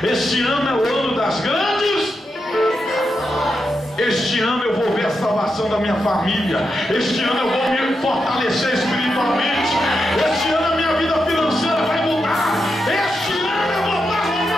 Este ano é o ano das grandes. Este ano eu vou ver a salvação da minha família. Este ano eu vou me fortalecer espiritualmente. Este ano a minha vida financeira vai mudar. Este ano eu vou dar uma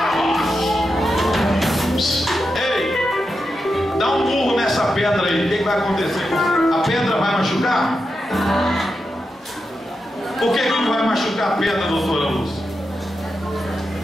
Ei, dá um burro nessa pedra aí. O que, que vai acontecer? A pedra vai machucar? Por que, que não vai machucar a pedra, doutora Luz?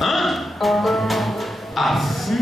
Hã?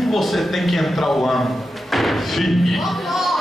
Assim você tem que entrar o ano firme.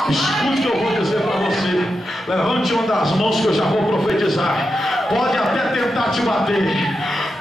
Escute o que eu vou dizer para você. Levante uma das mãos que eu já vou profetizar. Pode até tentar te bater,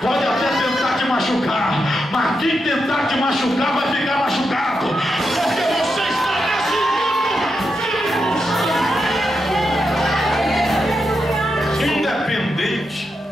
pode até tentar te machucar, mas quem tentar te machucar vai ficar machucado.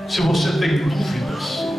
Se você tem dúvidas,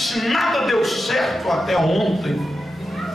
se nada deu certo até ontem,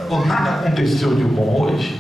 ou nada aconteceu de bom hoje,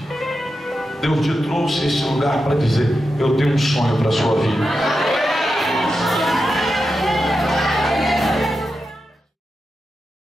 Deus te trouxe esse lugar para dizer: Eu tenho um sonho para a sua vida.